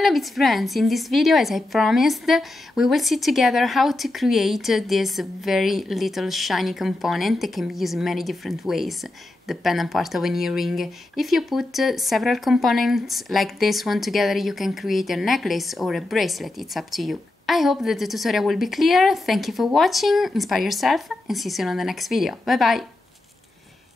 Hello beads friends, in this video as I promised we will see together how to create this very little shiny component that can be used in many different ways, the pendant part of an earring. If you put uh, several components like this one together you can create a necklace or a bracelet, it's up to you. I hope that the tutorial will be clear, thank you for watching, inspire yourself and see you soon on the next video. Bye bye!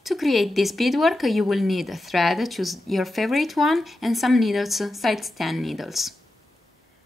To create this beadwork you will need a thread, choose your favorite one, and some needles, size 10 needles.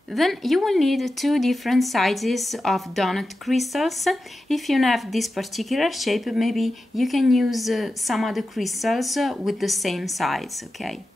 Then you will need two different sizes of donut crystals. If you have this particular shape, maybe you can use uh, some other crystals uh, with the same size, okay?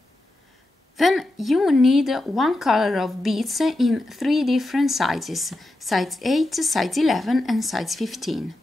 Then you will need one color of beads in three different sizes, size 8, size 11 and size 15.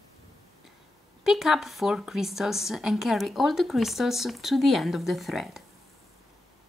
Pick up four crystals and carry all the crystals to the end of the thread.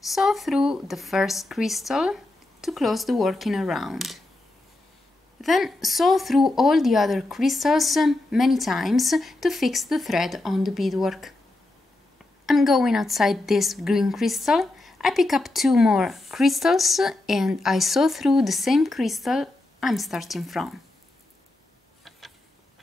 Sew through the first crystal to close the working around. Then sew through all the other crystals many times to fix the thread on the beadwork. I'm going outside this green crystal. I pick up two more crystals and I sew through the same crystal I'm starting from.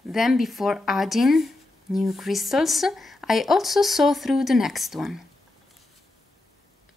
Then before adding new crystals, I also sew through the next one.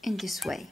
In this way.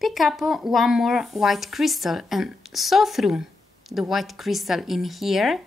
Pick up one more white crystal and sew through the white crystal in here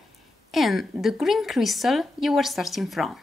and the green crystal you were starting from.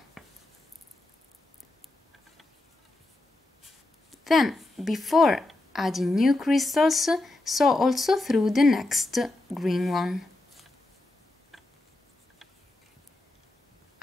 Then, before adding new crystals, sew also through the next green one.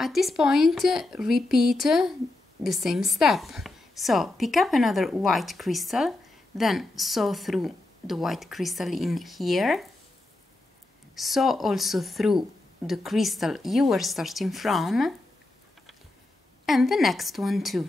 At this point, repeat the same step. So, pick up another white crystal, then sew through the white crystal in here, sew also through the crystal you were starting from, and the next one too.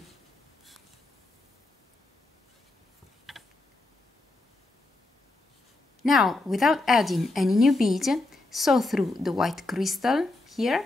Now, without adding any new bead, sew through the white crystal here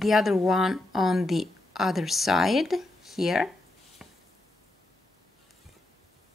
the other one on the other side here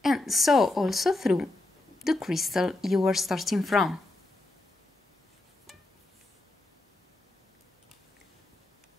and sew also through the crystal you were starting from.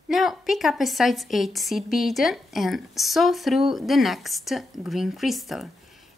Now pick up a size 8 seed bead and sew through the next green crystal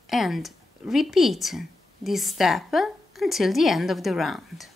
and repeat this step until the end of the round.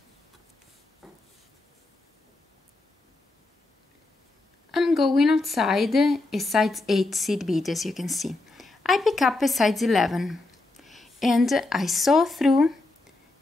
I'm going outside a size 8 seed bead as you can see. I pick up a size 11 and I sew through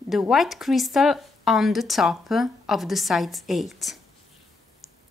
the white crystal on the top of the size 8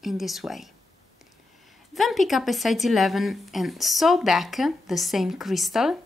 in this way. Then pick up a size 11 and sew back the same crystal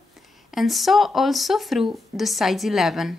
and sew also through the size 11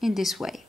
in this way.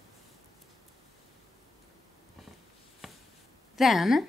Then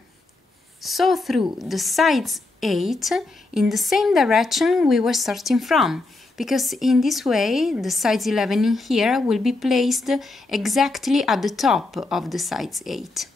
sew through the sides 8 in the same direction we were starting from because in this way the size 11 in here will be placed exactly at the top of the size 8.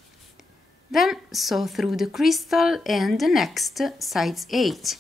Then sew through the crystal and the next size 8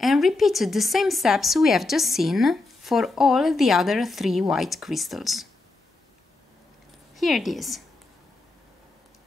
and repeat the same steps we have just seen for all the other three white crystals. Here it is.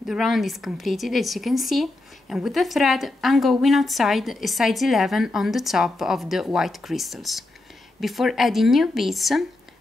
The round is completed as you can see and with the thread I'm going outside a size 11 on the top of the white crystals. Before adding new beads,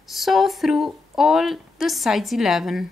sew through all the size 11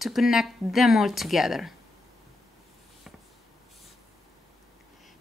to connect them all together.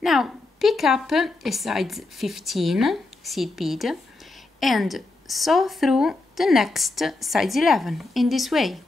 Now pick up a size 15 seed bead and sew through the next size 11 in this way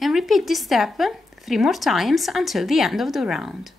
and repeat this step three more times until the end of the round.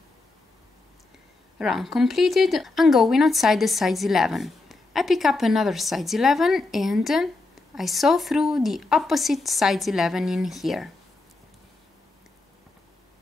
Round completed, I'm going outside the size 11. I pick up another size 11 and I sew through the opposite size 11 in here.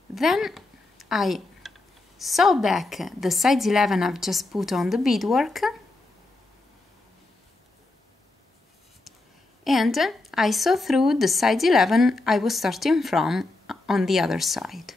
Then I sew back the size 11 I've just put on the beadwork and I saw through the size 11 I was starting from on the other side.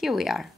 Here we are.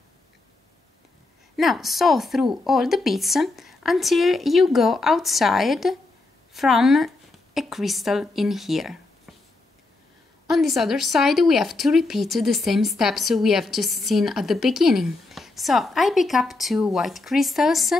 Now sew through all the beads until you go outside from a crystal in here. On this other side we have to repeat the same steps we have just seen at the beginning. So I pick up two white crystals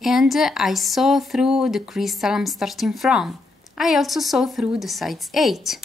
and I saw through the crystal I'm starting from. I also saw through the sides 8.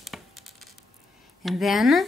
And then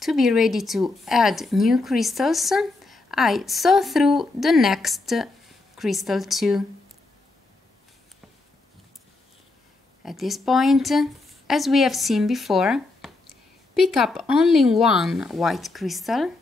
to be ready to add new crystals, I saw through the next crystal 2. At this point, as we have seen before, pick up only one white crystal,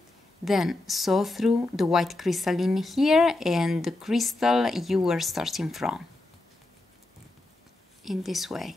then saw through the white crystal in here and the crystal you were starting from. In this way.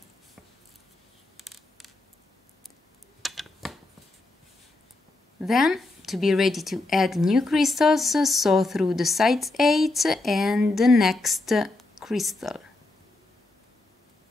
Then, to be ready to add new crystals, saw through the sides 8 and the next crystal.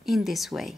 In this way.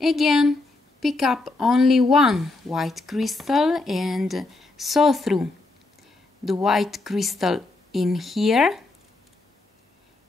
Again, pick up only one white crystal and sew through the white crystal in here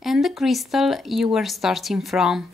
and the crystal you were starting from.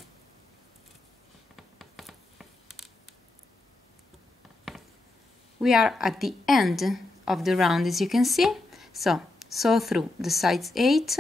we are at the end of the round as you can see so sew through the sides 8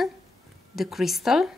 the crystal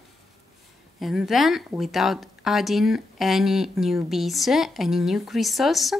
and then without adding any new beads any new crystals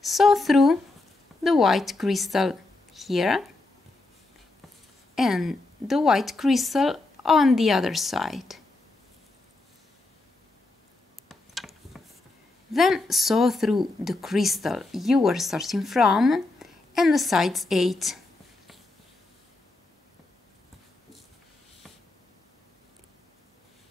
sew through the white crystal here and the white crystal on the other side Then sew through the crystal you were starting from and the sides 8.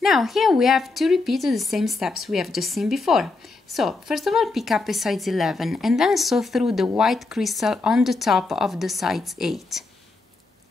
Now here we have to repeat the same steps we have just seen before. So first of all pick up a size 11 and then sew through the white crystal on the top of the sides 8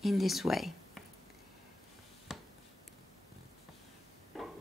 in this way.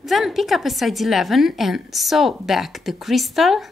Then pick up a size 11 and sew back the crystal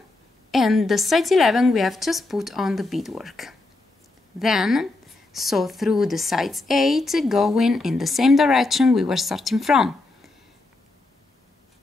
and the size 11 we have just put on the beadwork. Then sew through the size 8 going in the same direction we were starting from.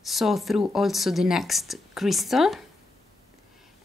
Sew through also the next crystal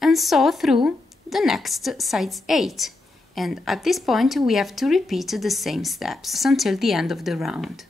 and saw through the next size 8 and at this point we have to repeat the same steps until the end of the round.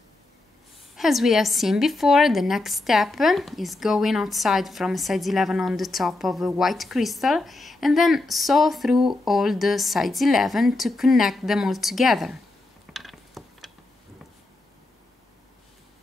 As we have seen before, the next step is going outside from size 11 on the top of a white crystal and then saw through all the size 11 to connect them all together.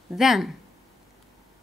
Then,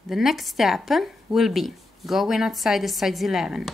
the next step will be going outside the size 11,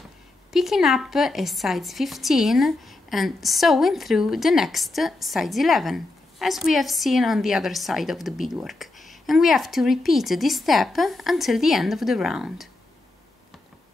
picking up a size 15 and sewing through the next size 11, as we have seen on the other side of the beadwork and we have to repeat this step until the end of the round.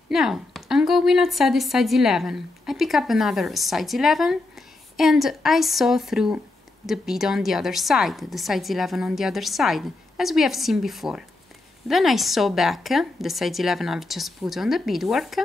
Now, I'm going outside the size 11. I pick up another size 11 and I sew through the bead on the other side, the size 11 on the other side, as we have seen before. Then I sew back the size 11 I've just put on the beadwork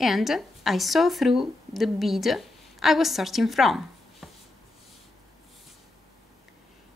and I sew through the bead I was starting from.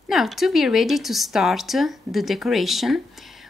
Now, to be ready to start the decoration,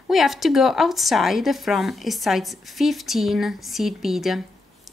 we have to go outside from a size 15 seed bead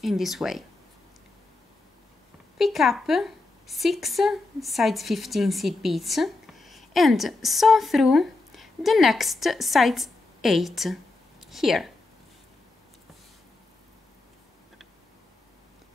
in this way. Pick up 6 size 15 seed beads and sew through the next size 8 here.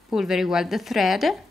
Pull very well the thread,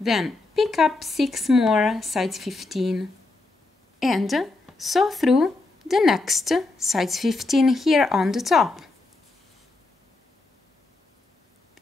then pick up 6 more size 15 and sew through the next size 15 here on the top.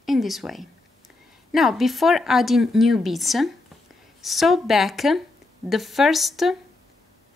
In this way. Now before adding new beads sew back the first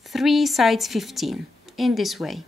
three sides 15 in this way.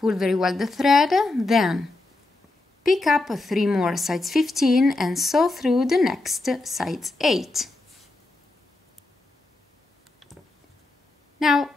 Pull very well the thread then Pick up three more sides 15 and sew through the next sides 8. Now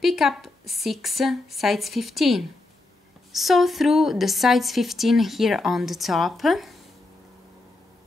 pick up 6 sides 15 sew through the sides 15 here on the top.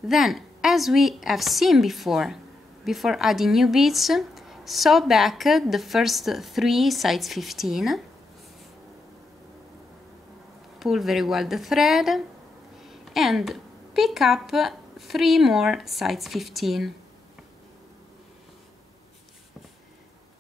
Then as we have seen before before adding new beads sew back uh, the first three sides 15 pull very well the thread and pick up three more sides 15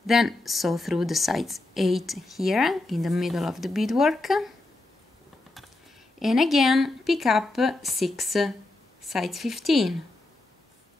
then sew through the sides 8 here in the middle of the beadwork. And again pick up 6 sides 15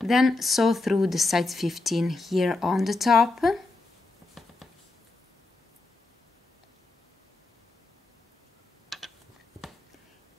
then sew through the sides 15 here on the top.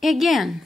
Again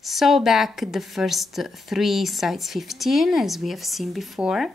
sew back the first three sides 15 as we have seen before.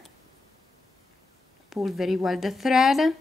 Pull very well the thread.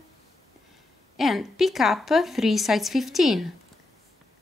And pick up three sides 15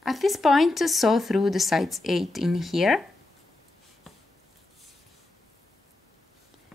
at this point sew through the sides 8 in here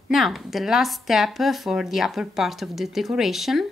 now the last step for the upper part of the decoration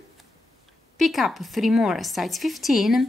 pick up three more size 15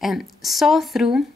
and sew through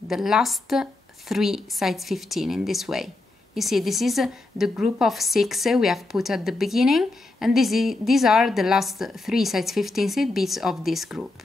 the last three size 15 in this way you see, this is the group of six we have put at the beginning, and this is, these are the last three size 15 seed beads of this group.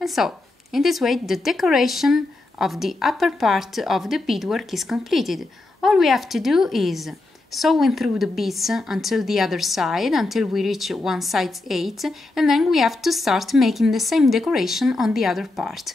And so, in this way, the decoration of the upper part of the beadwork is completed. All we have to do is sewing through the beads until the other side, until we reach one size 8, and then we have to start making the same decoration on the other part.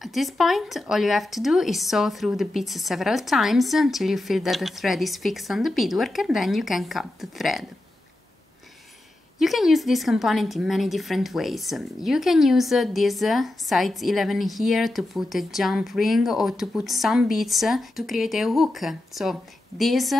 At this point, all you have to do is sew through the beads several times until you feel that the thread is fixed on the beadwork and then you can cut the thread. You can use this component in many different ways. You can use uh, this uh, size 11 here to put a jump ring or to put some beads uh, to create a hook. So this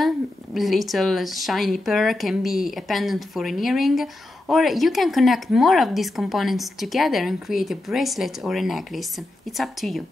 little shiny pearl can be a pendant for an earring or you can connect more of these components together and create a bracelet or a necklace. It's up to you.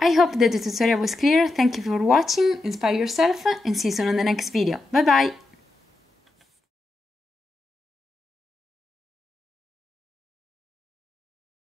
I hope that the tutorial was clear. Thank you for watching, inspire yourself and see you soon on the next video. Bye bye!